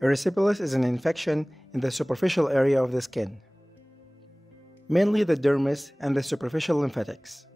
Erysipelas is an infection in the superficial area of the skin, mainly the dermis and the superficial lymphatics.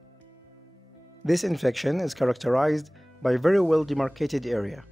This infection is characterized by a very well demarcated area.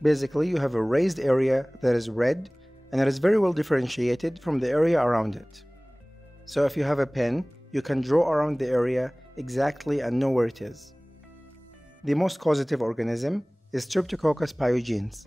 Basically, you have a raised area that is red and it is very well differentiated from the area around it. So if you have a pen, you can draw around the area exactly and know where it is. The most causative organism is Streptococcus pyogenes.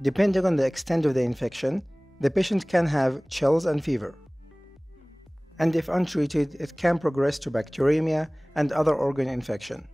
Depending on the extent of the infection, the patient can have chills and fever. And if untreated, it can progress to bacteremia and other organ infection.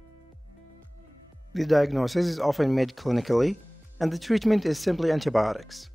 The diagnosis is often made clinically, and the treatment is simply antibiotics.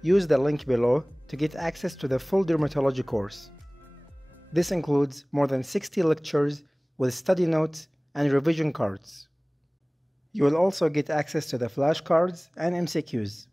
Use the link below to get access to the full dermatology course. This includes more than 60 lectures with study notes and revision cards. You will also get access to the flashcards and MCQs.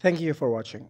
Thank you for watching.